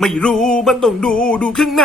ไม่รู้มันต้องดูดูข้างใน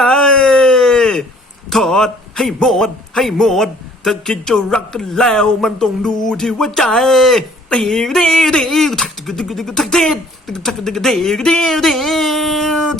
ถอดให้หมดให้หมด ถ้าคิดจะรักกันแล้วมันต้องดูที่หัวใจตีดีดีทักทักทักทักทักทีทักทักทักทีดีดี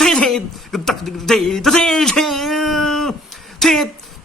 ทีทีทักทักทีทีทีที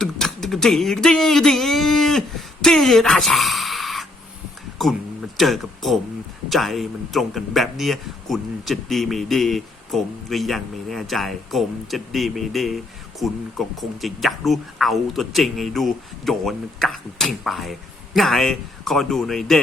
ทักทักทักทีดีดีทีอาชา คุณมาเจอกับผมใจมันตรงกันแบบเนี้ยคุณจะดีไม่ดี ผมก็ยังไม่แน่ใจ ผมจะดีไม่ดี คุณก็คงจะอยากดูเอาตัวจริงให้ดู โยนกากทิ้งไปไงขอดูหน่อยเด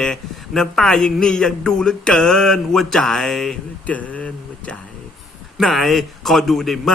น้ำตาอย่างนี้อยากดูเหลือเกินหัวใจเหลือเกินหัวใจไหนขอดูได้ไหม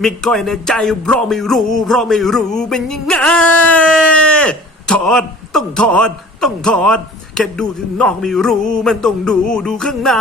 ไม่ก้อยในใจเพราะไม่รู้ เพราะไม่รู้เป็นยังไงถอดต้องถอดต้องถอด แค่ดูข้างนอกไม่รู้มันต้องดูดูข้างใน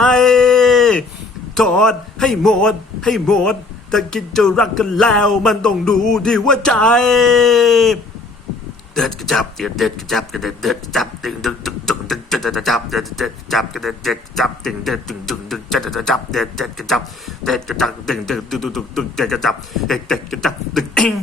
ถอดให้หมด ให้หมด ถ้าคิดจะรักกันแล้ว มันต้องดูที่หัวใจ เด็ดกระจับเด็ดเด็ดกระจับกระเด็ดเด็ดกระจับตึงตึงตึงตึงตึงเด็ดกระจับเด็ดเด็ดกระจับกระเด็ดเด็ดกระจับตึงเด็ดตึงตึงตึงเด็ดกระจับเด็ดเด็ดกระจับเด็ดกระจับตึงตึงตึงตึงตึงเด็ดกระจับเด็ดเด็ดกระจับตึง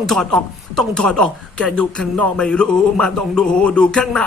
ต้องถอดออก ต้องถอดออกแกดูข้างนอกไม่รู้ มันต้องดูดูข้างใน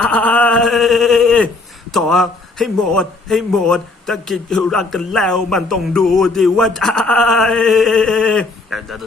ถอดให้หมด ให้หมด ถ้าคิดจะรักกันแล้ว มันต้องดูที่ว่าใจ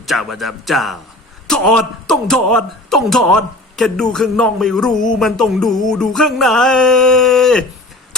เจ้ามาดามเจ้าถอด ต้องถอดต้องถอดแค่ดูข้างนอกไม่รู้มันต้องดูดูข้างใน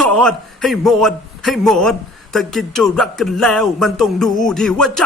ถอดให้หมดให้หมดถ้าคิดจะรักกันแล้วมันต้องดูที่หัวใจ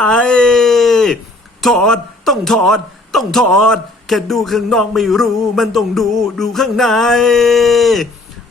ถอดต้องถอด ต้องถอด แค่ดูข้างนอกไม่รู้ มันต้องดูดูข้างใน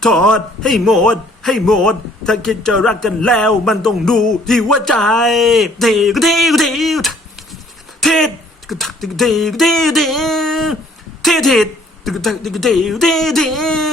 ถอดให้หมด ให้หมด ถ้าคิดจะรักกันแล้ว มันต้องดูที่หัวใจเทก็เทก็เทเทศตึกตักตึกเทตึกเทเทเทเทตึกตักตึกเทตึกเทเท